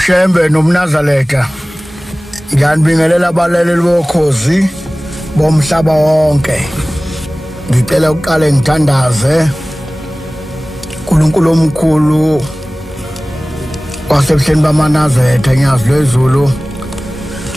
ushembe nomnazaletha ngiyanibingelela abalaleli bokhozi bomhlaba wonke. Ngicela uqale ngithandaze uNkulunkulu omkhulu wasebuhleni bamanazetha nyazi lwezulu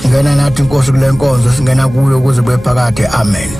ngena nathi inkosi kule nkonzo singena kuyo ukuze bephakade amen.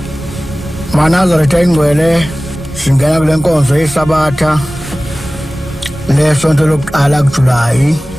Manazaretha ingcwele singena kule nkonzo yesabatha. Lesonto lokuqala kuJulayi.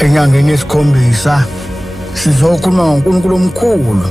Enyangeni yesikhombisa sizokhuluma ngoNkulunkulu omkhulu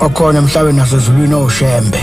okhona emhlabeni nasezulwini oshembe.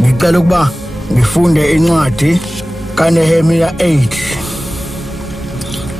Ngicela ukuba ngifunde incwadi kaNehemiya 8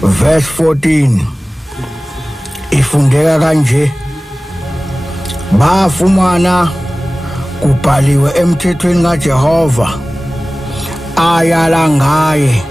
verse 14 ifundeka kanje bafumana kubhaliwe emthethweni kaJehova ayala ngaye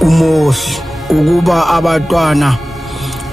uMosi. Ukuba abatwana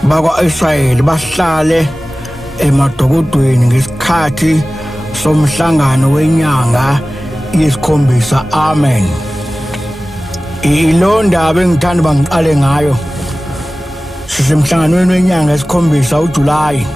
bakwaIsrayeli bahlale emadokodweni ngesikhathi somhlangano wenyanga yesikhombisa. Amen. Ilondaba engithanda bangiqale ngayo. Sisemhlanganweni wenyanga yesikhombisa uJulayi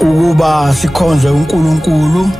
ukuba sikhonze uNkulunkulu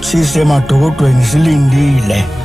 sisemadokodweni silindile.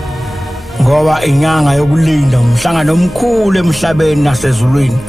Ngoba inyanga yokulinda umhlangano omkhulu emhlabeni nasezulwini.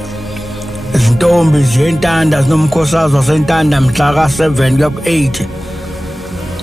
Izintombi ziyentanda zinomkhosazi wasentanda mhla ka7 kuya ku8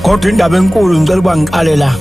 kodwa indaba enkulu ngicela ukuba ngiqale la.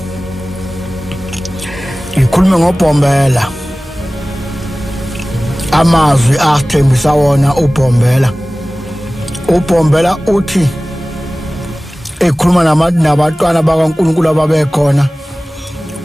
Ngikhulume ngobhombela. Amazwi athembisa wona ubhombela. Ubhombela uthi ekhuluma nabatwana bakaNkuluNkulu ababekhona.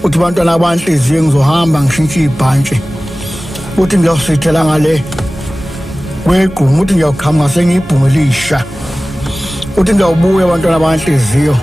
Uthi bantwana abanhliziyo ngizohamba ngishintshe ibhantshi. Uthi ngiyosithela ngale kweqhumu uthi ngiyawuqhamuka sengiyibhunge lisha. Uthi ngiyawubuya abantwana abanhliziyo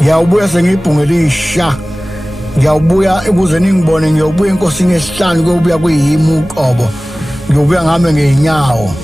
ngiyawubuya sengiyibhunge lisha. Ngiyawubuya ukuze ningibone ngiyawubuya enkosini yesihlanu kuyobuya kuyimi uqobo. Ngiyobuya ngame ngeenyawo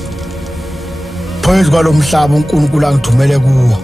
phezu kwalo mhlaba uNkulunkulu angithumele kuwo.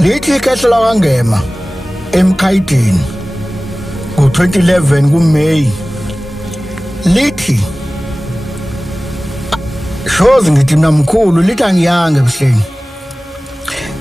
Lithi ikhehla lakangema emkhayidini. Ngo-2011 kuMeyi lithi shozi ngithi mina mkhulu lithi angiyange ebuhleni.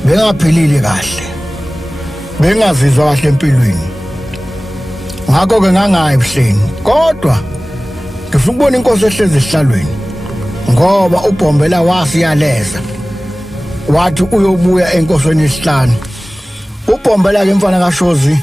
Bengaphilile kahle bengazizwa kahle empilweni. Ngakho ke ngangayi ebuhleni kodwa ngifuna ukubona inkosi ehlezi esihlalweni ngoba ubhombela wasiyaleza. Wathi uyobuya enkosini yesihlanu ubhombela ke mfana kaShozi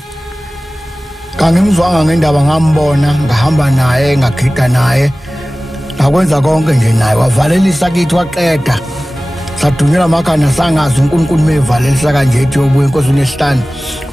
kangimzwanga ngendaba ngambona ngahamba naye ngagida naye. Ngakwenza konke nje naye wavalelisa kithi waqeda. Sadunyela amakhanda sangazi uNkulunkulu mevalelisa kanje ethi yobuya enkosini yesihlanu.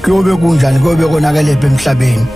Kuyobe kunjani? Kuyobe konakelephi emhlabeni?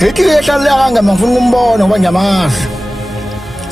Ethi ehlala kangama ngifuna ukumbona ngoba ngiyamazi.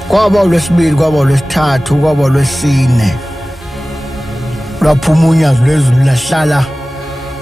Kwaba lwesibili kwaba lwesithathu kwaba lwesine lwaphuma unyazi lwezulu lahlala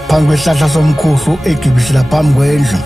phambi kwesihlahla somkhuhlu egibisela phambi kwendlu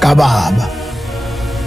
kababa.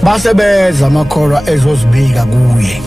Basebeza amakholwa ezozibika kuye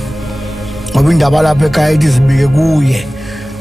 ngoba indaba lapha ekhaya ithi zibike kuye.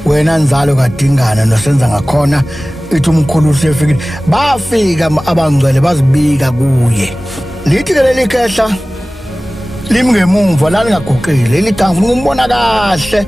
Wena nzalo kadingana nosenza ngakhona ithi umkhulu usefikile. Bafika abangcwele bazibika kuye. Lithi ke leli khehla limi ngemuva la lingaguqile lithi ngifuna ukumbona kahle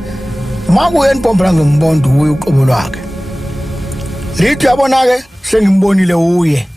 makuye enipomphela ngimbondo uye uqobo lwakhe. Lithi yabona ke sengimbonile uye.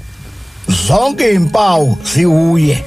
Zonke izimpawu ziuye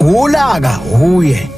ulaka uye.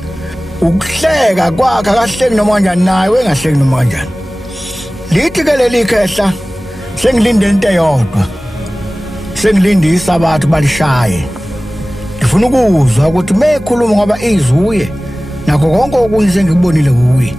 Ukuhleka kwakhe akahleki noma kanjani naye wengahleki noma kanjani. Lithi ke leli khehla sengilinde into eyodwa. Sengilinde isabathu balishaye. Ngifuna ukuzwa ukuthi mekhuluma ngoba izuye. Nakho konke okunye sengikubonile kuye.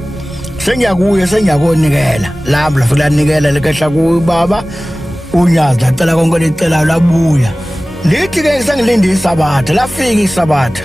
Sengiyakuye sengiyakonikela lami la futhi lanikela lekehla kuye baba unyazi lacela konke licelayo labuya. Lithi ke sengilinde isabatha lafika isabatha.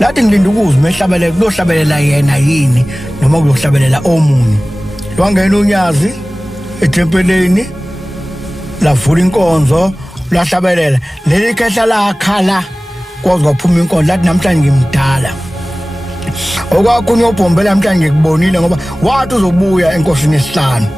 Lathi ngilinde ukuzwa mehlabele kuyohlabelela yena yini noma kuyohlabelela omunye. Lwangena unyazi ethempeleni lavula inkonzo lahlabelela leli khehla lakhala kwaze kwaphuma inkonzo lathi namhlanje ngimdala. Okwakhunye ubhombela namhlanje ngikubonile ngoba wathi uzobuya enkosini esihlanu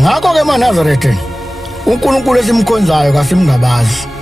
ngakho ke manazarethe uNkulunkulu esimkhonzayo kasimngabazi.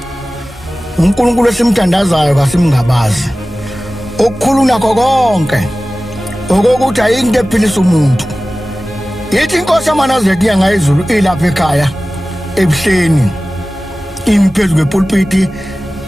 uNkulunkulu esimthandazayo kasimngabazi. Okukhulu nakho konke okokuthi ayinto ephilisa umuntu. Yithi inkosi yamanazethi yangayizulu ilapha ekhaya ebuhleni imphezu kwepulpiti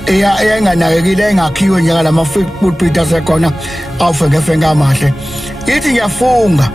eyanganakekile engakhiwe njengalama pulpit asekhona awufengefenge amahle. Ithi ngiyafunga.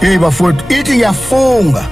Hey bafowethu ithi ngiyafunga.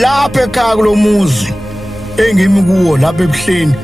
Lapha ekhaya kulomuzi engimi kuwo lapha ebuhleni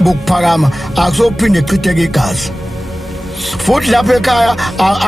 bokuphakama akusophinde echitheke igazi. Futhi lapha ekhaya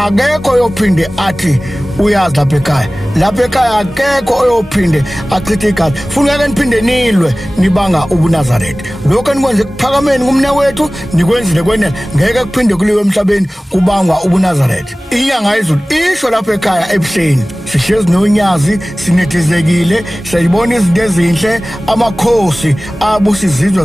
akekho yophinde athi uyazi lapha ekhaya. Lapha ekhaya akekho oyophinde achithe igazi funa ngeke niphinde nilwe nibanga ubunazaretha lokho enikwenze kuphakameni kumne wethu nikwenzile kwenele ngeke kuphinde kuliwe emhlabeni kubangwa ubunazaretha inyanga yezulu isho lapha ekhaya ebuhleni. Sihlezi nonyazi sinethezekile siyayibona izinto ezinhle amakhosi abusa izizwe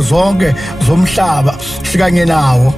zonke zomhlaba sikanye nawo.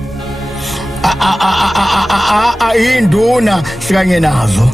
Induna sikanye nazo.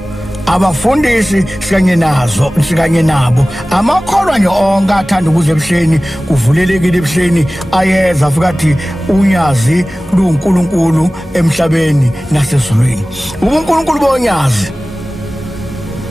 Abafundisi sikanye nazo sikanye nabo. Amakholwa nje onke athanda ukuze ebuhleni kuvulelekile ebuhleni ayeza afika athi unyazi luNkulunkulu emhlabeni nasezulwini. ubuNkulunkulu bonyazi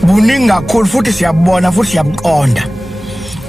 buningi kakhulu futhi siyabona futhi siyabuqonda.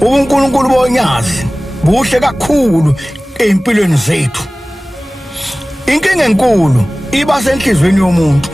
ubuNkulunkulu bonyazi buhle kakhulu empilweni zethu. Inkinga enkulu iba senhlizweni yomuntu.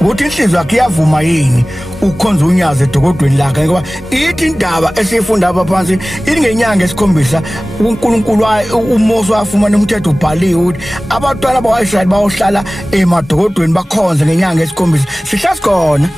Ukuthi inhliziyo yakhe iyavuma yini ukukhonza unyazi edokodweni lakhe? Ngoba ithi indaba esifunda apha phansi ingenyanga esikhombisa uNkulunkulu uMose wafumana umthetho ubhaliwe ukuthi abantwana bakwaIsrayeli bayohlala emadokodweni bakhonze ngenyanga esikhombisa. Sihlasi khona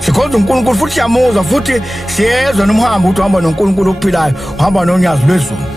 sikhonza uNkulunkulu futhi siyamuzwa futhi siyezwa nomhambo ukuthi uhamba noNkulunkulu ophilayo uhamba nonyazi lwezulu.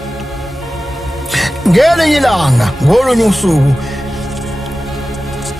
Ngelinye ilanga ngolunye usuku.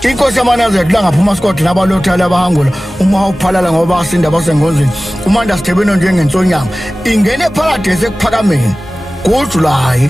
Inkosi yamanazethu la ngaphuma sikodwa nabalothela abahangula uma uphalala ngoba basinda basengozini umanda sithebeno njengensonyama ingene eparadesi ekuphakameni kujulayi.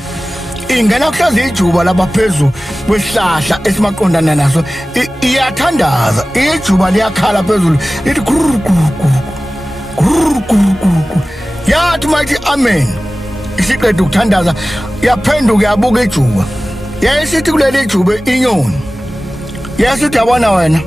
Ingena kuhlaza ijuba labaphezulu kwesihlahla esimaqondana naso. Iyathandaza. Ijuba liyakhala phezulu lithi yathi mayithi amen. Isiqeda ukuthandaza yaphenduka yabuka ijuba. Yayisithi kuleli ijuba inyoni. Yasithi yabona wena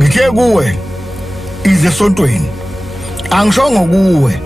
ngithe kuwe ize esontweni. Angishongo kuwe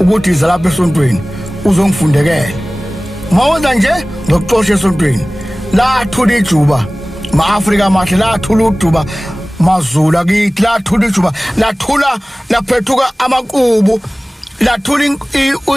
ukuthi iza lapha esontweni uzongifundekela mawenza nje ngokuxosha esontweni. Lathula ijuba ma-afrika amahle lathula uduba mazulu akithi lathula ijuba lathula laphethuka amaqubu. Lathula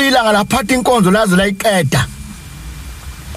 ilanga laphatha inkonzo laze layiqeda.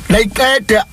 Layiqeda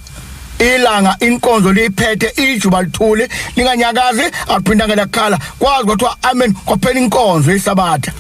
ilanga inkonzo liyiphethe ijuba lithule linganyakazi akuphindanga lakhala kwazi kwathiwa amen kwaphela inkonzo yesabatha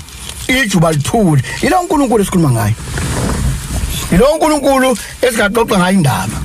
ijuba lithule yilo uNkulunkulu esikhuluma ngayo. Yilo uNkulunkulu esingaxoxa ngayo indaba.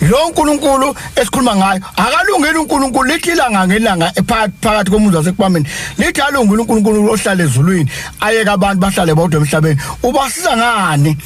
Yilo uNkulunkulu esikhuluma ngayo akalungeli uNkulunkulu lithi ilanga ngelanga phakathi komuzi wasekubameni lithi alungeli uNkulunkulu ohlala ezulwini ayeka abantu bahlale bodwa emhlabeni. Ubasiza ngani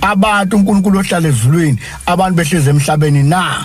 abantu uNkulunkulu ohlala ezulwini abantu behleze emhlabeni na?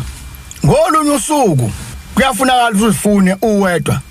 Ngolunye usuku kuyafunakala uzifune uwedwa.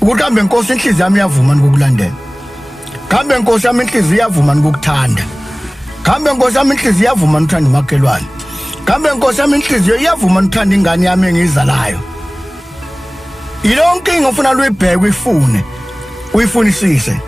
Ukuthi kambe inkosi inhliziyo yami iyavuma ukukulandela kambe inkosi yami inhliziyo iyavuma ukukuthanda kambe inkosi yami inhliziyo iyavuma ukuthanda umakhelwane? Kambe inkosi yami inhliziyo iyavuma ukuthanda ingane yami engizalayo ilonke ingofuna luyibheke uyifune uyifunisise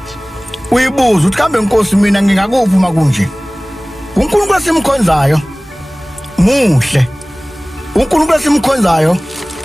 uyibuze ukuthi kambe inkosi mina ngingakuphi uma kunje? uNkulunkulu esimkhonzayo muhle. uNkulunkulu esimkhonzayo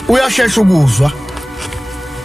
uyashesha ukuzwa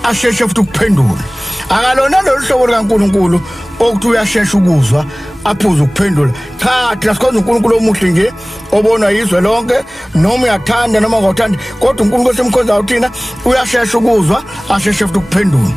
asheshe futhi ukuphendula. Akalona lolu hlobo likaNkulunkulu okuthi uyashesha ukuzwa aphuza ukuphendula. Cha thina sikhonza uNkulunkulu omuhle nje obona izwe lonke noma uyathanda noma ngawuthandi kodwa uNkulunkulu esimkhonzayo thina uyashesha ukuzwa asheshe futhi ukuphendula.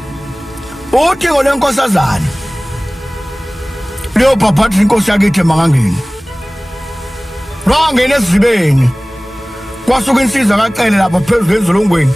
Uthi ngolenkosazana leyo bhabhathi inkosi yakithi emangangeni. Lwangena esizibeni kwasuka insizwa kacele lapha phezulu ezolongweni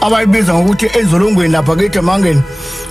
abayibiza ngokuthi ezolongweni lapha kithi emangeni.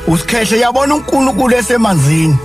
Usikhehle yabona uNkulunkulu esemanzini.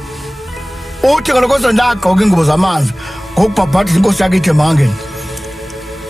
Uthi ngalokozo ndagqoka ingubo zamanzi ngokubhabhathisa inkosi yakithi emangeni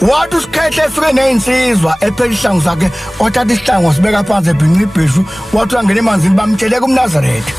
wathi usikhehle esuke neyinsizwa ephela isihlangu sakhe othatha isihlangu wasibeka phansi ebhinqa ibheshu wathi uyangena emanzini bamtsheleka umnazaretha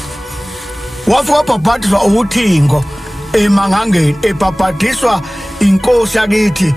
wafika wabhabhathiswa ubuthingo emangangeni ebhabhadiswa inkosi yakithi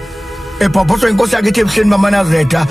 ebhabhoswa inkosi yakithi ebuhleni bamanazeta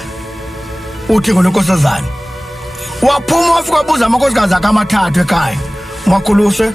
uthi ngonkosazana waphuma wafika wabuza amankosikazi akhe amathathu ekhaya umakhuluse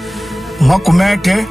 umagumede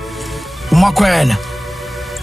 umakhwela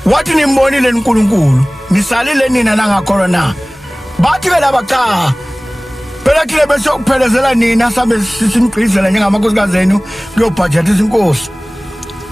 wathi nimbonile uNkulunkulu nisalile nina nangakholwa na? Bathi ke laba cha phela thile bese ukuphelezela nina sabe sinigqizela njengamankosikazi enu kuyobhajetha inkosi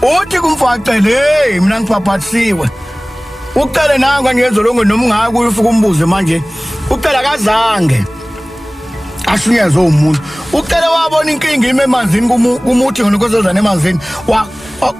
uthi kumfacele hey mina ngiphaphathisiwe ucele nanga ngiyezolonge noma ungaka uyufika umbuze manje. Ucela kazange ashunyezwe umuntu. Ucele wabona inkinga ime emanzini kumuthi ngonkosazana emanzini.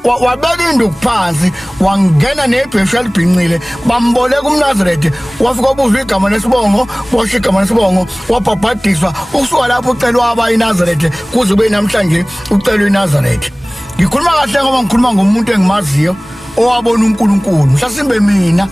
Wabeka induku phansi wangena nebheshu elibhincile bamboleka umnazarete wafika ubuzwa igama lesibongo washo igama lesibongo wabhabhadiswa ukusuka lapho ucela waba inazarete kuze kube namhlanje ucelwe inazarete ngikhuluma kahle ngoba ngikhuluma ngomuntu engimaziyo owabona uNkulunkulu. Mhlasimbe mina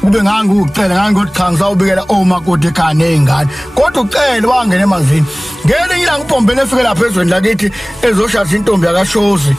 kube ngangikucela ngangokuthi cha ngisawubikela omakoti ekhaya nezingane kodwa ucele wangena emanzini ngelinye ilanga ubhombele efike lapha ezweni lakithi ezoshada intombi yakashozi.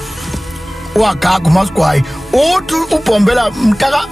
Wagaga umasigwayi. Uthi ubhombela mtaka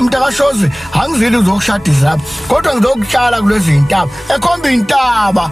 mtakashozi angizili uzokushadisa lapha. Kodwa ngizokuhlala kulezi intaba ekhomba intaba.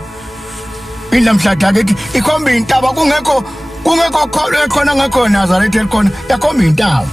Indlamhlada kethi ikhomba intaba. Kungekho kungekho khona ngekho Nazareth elikhona. Yakhomba intaba.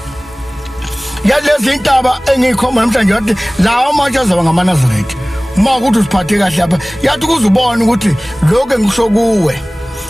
Yalezi intaba engikhomba namhlanje yathi lawa manje azaba ngamaNazaretha uma ukuthi usiphathe kahle lapha yathi kuzubona ukuthi lokho engisho kuwe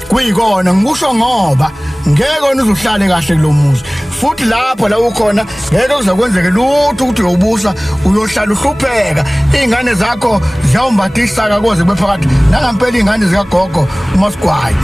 kuyikona ngikusho ngoba ngeke wena uzuhlale kahle kulomuzi futhi lapho la ukhona ngeke kuzokwenzeka lutho ukuthi uyobusa uyohlala uhlupheka. Izingane zakho ziyawumbathisa kakoze bephakathi nangampela izingane zikagogo uMasigwayi.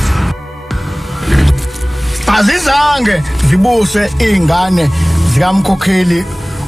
Azizange zibuse izingane zikamkhokheli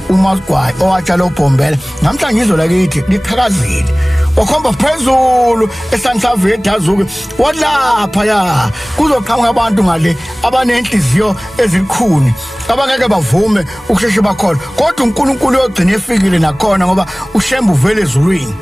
uMasigwayi owatshala ubhombela namhlanje izwe lakithi liqhakazile wakhomba phezulu esanhlavu yedazuke walapha ya kuzoqhamuka abantu ngale abanenhliziyo ezikhuni. Abangeke bavume ukusheshe bakholwa kodwa uNkulunkulu yogcina efikile nakhona ngoba ushemba uvele ezulwini.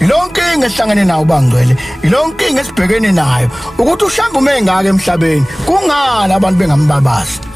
Ilonke ingehlangene nawo bangcwele ilonke ingesibhekene nayo ukuthi ushemba ume ngake emhlabeni kungani abantu bengambabazi?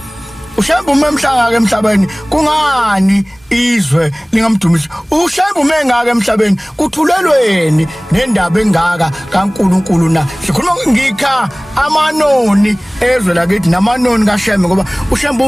Ushemba ume emhlanga ke emhlabeni kungani izwe lingamdumisi ushemba ume ngaka emhlabeni kuthulelweni nendaba engaka kaNkuluNkulu na? Sikhuluma ngikha amanoni ezwe lakithi namanoni kaShembe ngoba ushemba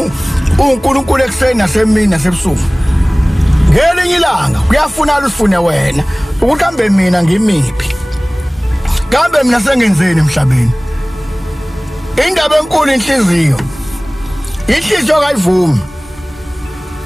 uNkulunkulu ekseni nasemini nasebusuku. Ngelinye ilanga kuyafuna usifune wena ukuthi kambe mina ngimiphi? Kambe mina sengenzeni emhlabeni? Indaba enkulu inhliziyo. Inhliziyo kayivumi.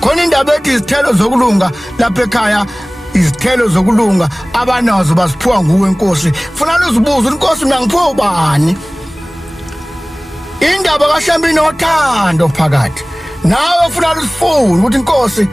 Khona indaba ethi izithelo zokulunga lapha ekhaya izithelo zokulunga abanazo basiphiwa nguwe inkosi kufanele uzibuze inkosi mina ngiphiwe ubani? Indaba kaShembe inothando phakathi. Nawe kufanele usifune ukuthi inkosi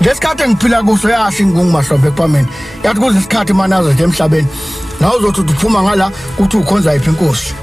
lesikhathi engiphila kuso yasho ingungu mahlombe kuphambene yathi kuze isikhathi manazo emhlabeni nawe uzothi uphuma ngala kuthi ukhonza yiphi inkosi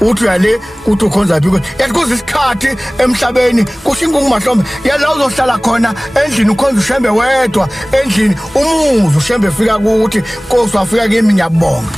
uthi uyale kuthi ukhonza yathi kuze isikhathi emhlabeni kusho ingungu mahlombe yala uzohlala khona endlini ukhonza ushembe wedwa endlini umuzi ushembe efika kuthi inkosi wafika kimi ngiyabonga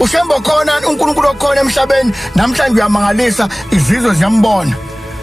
ushembe khona uNkulunkulu okhona emhlabeni namhlanje uyamangalisa izizwe ziyambona.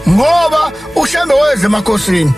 Ngoba ushembe weze emakhosini.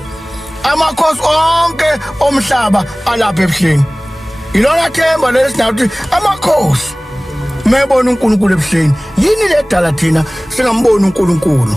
Amakhosi onke omhlaba alapha ebuhleni. Ilona themba lesinathi amakhosi. Mebona uNkulunkulu ebuhleni. Yini ledala thina? Singamboni uNkulunkulu.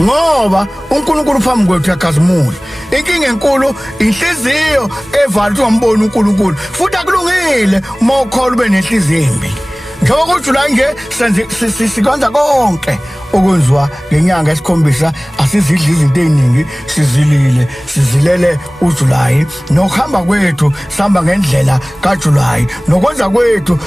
Ngoba uNkulunkulu phambi kwethu yakazimula inkinga enkulu inhliziyo evala ukuthi ungamboni uNkulunkulu. Futhi akulungile uma ukholwa ube nenhliziyo embi. Njengoba kuJulayi nje senze sikwenza konke okwenziwa ngenyanga esikhombisa. Asizidli izinto eziningi sizilile sizilele uJulayi. Nokuhamba kwethu sihamba ngendlela kaJulayi. Nokwenza kwethu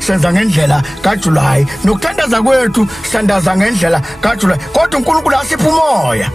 senza ngendlela kaJulayi. Nokuthandaza kwethu sithandaza ngendlela kaJulayi. Kodwa uNkulunkulu asipha umoya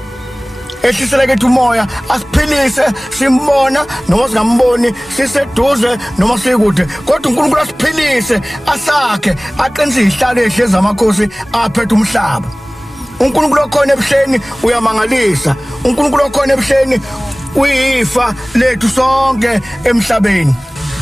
ehlisele kethu umoya asiphilise simbona noma singamboni siseduze noma sikude. Kodwa uNkulunkulu asiphilise asakhe aqinise ihlalo ehlezi amakhosi aphethe umhlaba. uNkulunkulu okhona ebuhleni uyamangalisa. uNkulunkulu okhona ebuhleni uyifa lethu sonke emhlabeni.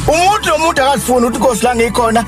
Umuntu nomuntu akasifuni ukuthi inkosi la ngikhona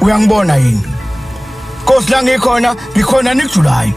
uyangibona yini? Inkosi la ngikhona ngikhona nikujulayi.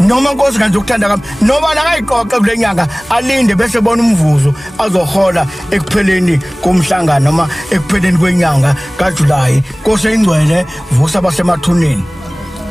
Noma nkosi kanti ukuthanda kwami noma nakayiqoqe kule nyanga alinde bese bona umvuzo azohola ekupheleni komhlangano noma ekupheleni kwenyanga kaJulayi. Nkosi engcwele vusa abasemathuneni.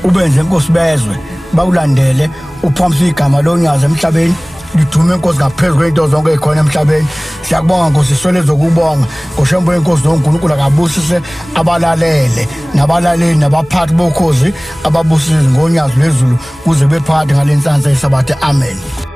Ubenze inkosi bezwe bawulandele uphamisa igama lonyaza emhlabeni. Lidume inkosi ngaphezulu kwento zonke ezikhona emhlabeni. Siyakubonga nkosi siswele zokubonga ngoshembo yenkosi noNkulunkulu akabusise abalalele nabalaleli nabaphathi bokhozi ababusise ngonyazo lezulu kuze bephakathi ngalenhlanhla yesabathe. Amen.